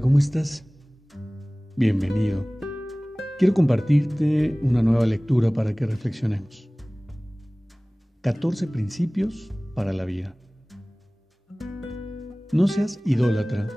¿Cómo estás? Bienvenido. Quiero compartirte una nueva lectura para que reflexionemos. 14 principios para la vida. No seas idólatra,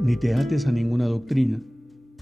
ni te ates a ninguna doctrina,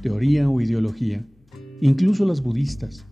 teoría o ideología, incluso las budistas.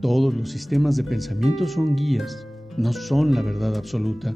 Todos los sistemas de pensamiento son guías, no son la verdad absoluta.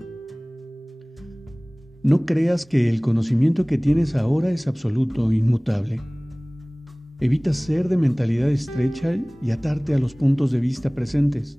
No creas que el conocimiento que tienes ahora es absoluto, inmutable. Evita ser de mentalidad estrecha y atarte a los puntos de vista presentes.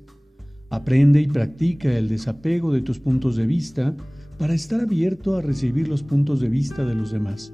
Aprende y practica el desapego de tus puntos de vista para estar abierto a recibir los puntos de vista de los demás.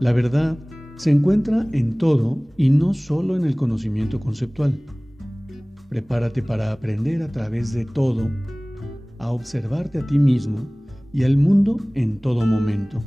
La verdad se encuentra en todo y no solo en el conocimiento conceptual. Prepárate para aprender a través de todo, a observarte a ti mismo y al mundo en todo momento.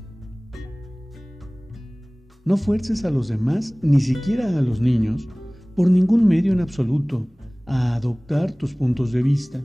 No fuerces a los demás, ni siquiera a los niños, por ningún medio en absoluto, a adoptar tus puntos de vista,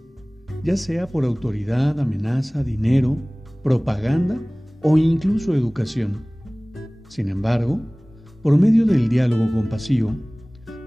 ya sea por autoridad, amenaza, dinero, propaganda o incluso educación. Sin embargo, por medio del diálogo compasivo,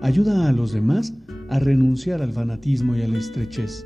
ayuda a los demás a renunciar al fanatismo y a la estrechez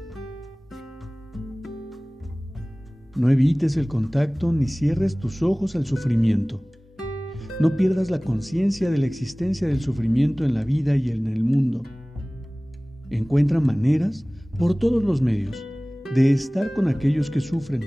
no evites el contacto ni cierres tus ojos al sufrimiento. No pierdas la conciencia de la existencia del sufrimiento en la vida y en el mundo. Encuentra maneras, por todos los medios, de estar con aquellos que sufren,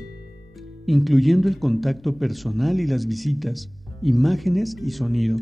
incluyendo el contacto personal y las visitas, imágenes y sonido.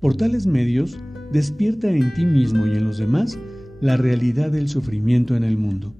Por tales medios, despierta en ti mismo y en los demás la realidad del sufrimiento en el mundo.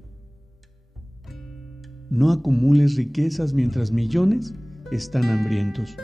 No acumules riquezas mientras millones están hambrientos.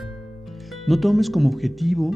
No tomes como objetivo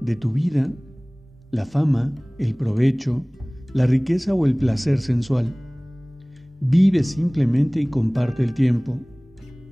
de tu vida la fama, el provecho, la riqueza o el placer sensual. Vive simplemente y comparte el tiempo,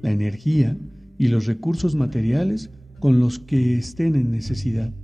la energía y los recursos materiales con los que estén en necesidad.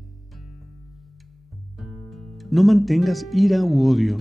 No mantengas ira u odio.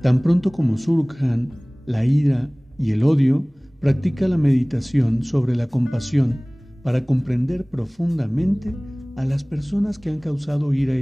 Tan pronto como Surukhan, la ira y el odio, practica la meditación sobre la compasión para comprender profundamente a las personas que han causado ira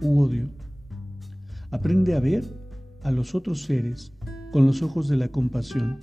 u odio. Aprende a ver a los otros seres con los ojos de la compasión.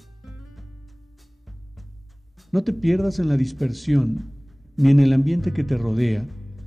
No te pierdas en la dispersión ni en el ambiente que te rodea.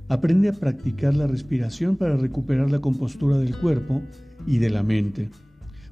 Aprende a practicar la respiración para recuperar la compostura del cuerpo y de la mente,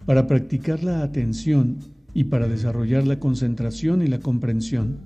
para practicar la atención y para desarrollar la concentración y la comprensión.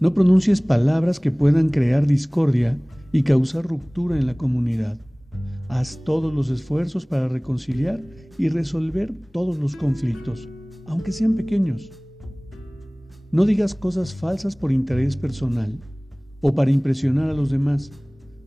No pronuncies palabras que puedan crear discordia y causar ruptura en la comunidad. Haz todos los esfuerzos para reconciliar y resolver todos los conflictos, aunque sean pequeños. No digas cosas falsas por interés personal o para impresionar a los demás.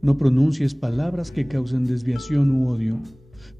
No pronuncies palabras que causen desviación u odio.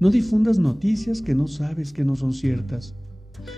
No difundas noticias que no sabes que no son ciertas.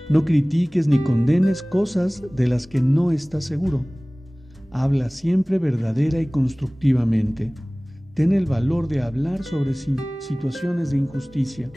No critiques ni condenes cosas de las que no estás seguro. Habla siempre verdadera y constructivamente. Ten el valor de hablar sobre situaciones de injusticia,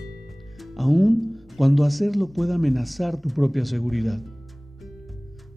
aun cuando hacerlo pueda amenazar tu propia seguridad.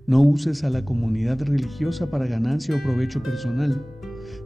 No uses a la comunidad religiosa para ganancia o provecho personal.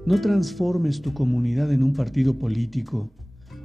No transformes tu comunidad en un partido político.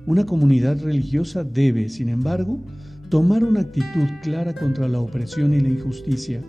Una comunidad religiosa debe, sin embargo, tomar una actitud clara contra la opresión y la injusticia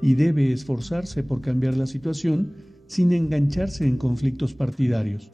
y debe esforzarse por cambiar la situación sin engancharse en conflictos partidarios.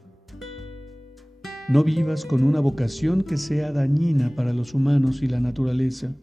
No vivas con una vocación que sea dañina para los humanos y la naturaleza.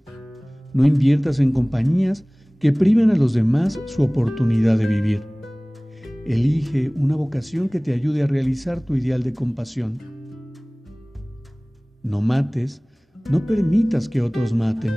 No inviertas en compañías que priven a los demás su oportunidad de vivir. Elige una vocación que te ayude a realizar tu ideal de compasión. No mates, no permitas que otros maten.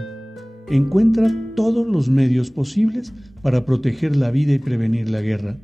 Encuentra todos los medios posibles para proteger la vida y prevenir la guerra.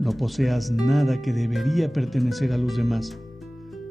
No poseas nada que debería pertenecer a los demás.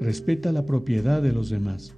Respeta la propiedad de los demás,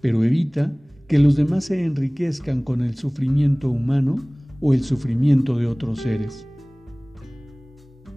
pero evita que los demás se enriquezcan con el sufrimiento humano o el sufrimiento de otros seres.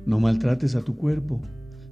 No maltrates a tu cuerpo.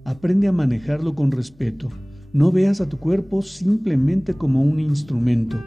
Aprende a manejarlo con respeto. No veas a tu cuerpo simplemente como un instrumento.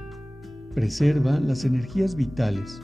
Preserva las energías vitales,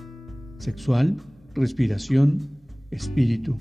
sexual, respiración, espíritu,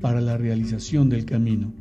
para la realización del camino.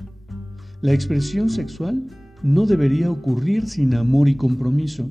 La expresión sexual no debería ocurrir sin amor y compromiso.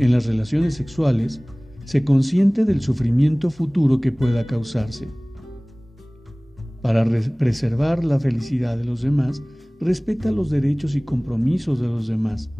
En las relaciones sexuales se consiente del sufrimiento futuro que pueda causarse. Para preservar la felicidad de los demás, respeta los derechos y compromisos de los demás.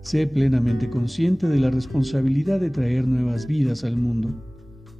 Sé plenamente consciente de la responsabilidad de traer nuevas vidas al mundo.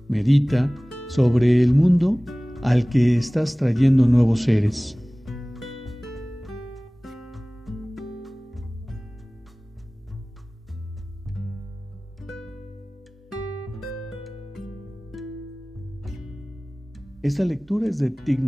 Medita sobre el mundo al que estás trayendo nuevos seres. Esta lectura es de Thich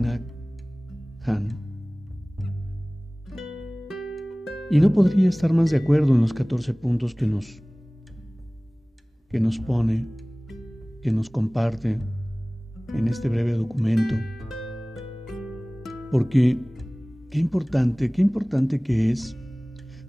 Han. Y no podría estar más de acuerdo en los 14 puntos que nos, que nos pone, que nos comparte en este breve documento. Porque qué importante, qué importante que es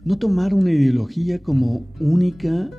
no tomar una ideología como única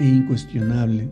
e incuestionable.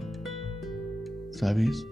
¿Sabes?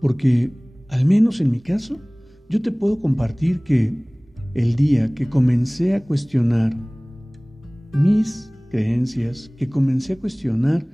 Porque al menos en mi caso, yo te puedo compartir que el día que comencé a cuestionar mis creencias, que comencé a cuestionar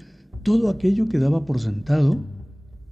todo aquello que daba por sentado,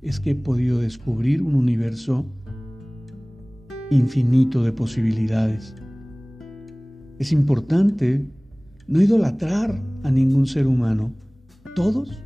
es que he podido descubrir un universo infinito de posibilidades. Es importante no idolatrar a ningún ser humano. Todos,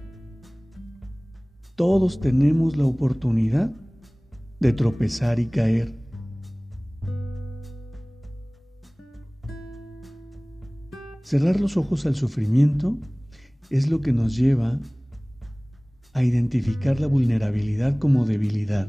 todos tenemos la oportunidad de tropezar y caer. Cerrar los ojos al sufrimiento es lo que nos lleva a identificar la vulnerabilidad como debilidad.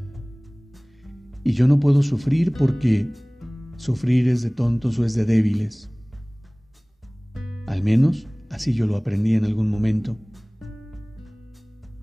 Y yo no puedo sufrir porque sufrir es de tontos o es de débiles. Al menos así yo lo aprendí en algún momento.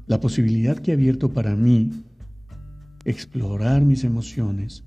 La posibilidad que ha abierto para mí explorar mis emociones,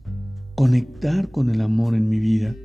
conectar con el amor en mi vida,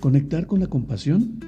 conectar con la compasión,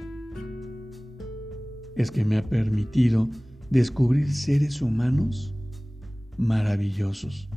es que me ha permitido descubrir seres humanos maravillosos.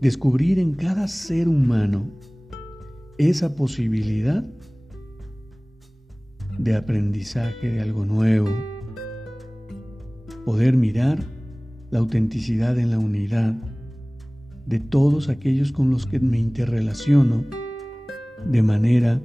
Descubrir en cada ser humano esa posibilidad de aprendizaje de algo nuevo. Poder mirar la autenticidad en la unidad de todos aquellos con los que me interrelaciono de manera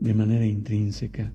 de manera intrínseca.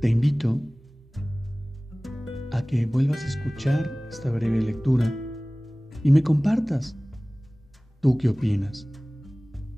Te invito a que vuelvas a escuchar esta breve lectura y me compartas. ¿Tú qué opinas?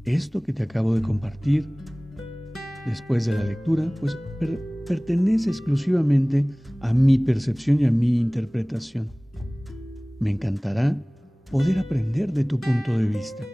Esto que te acabo de compartir después de la lectura, pues pertenece exclusivamente a mi percepción y a mi interpretación. Me encantará poder aprender de tu punto de vista.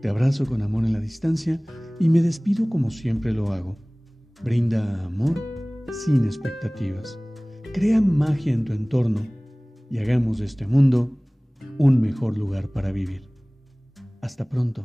Te abrazo con amor en la distancia y me despido como siempre lo hago. Brinda amor sin expectativas. Crea magia en tu entorno y hagamos de este mundo un mejor lugar para vivir. Hasta pronto.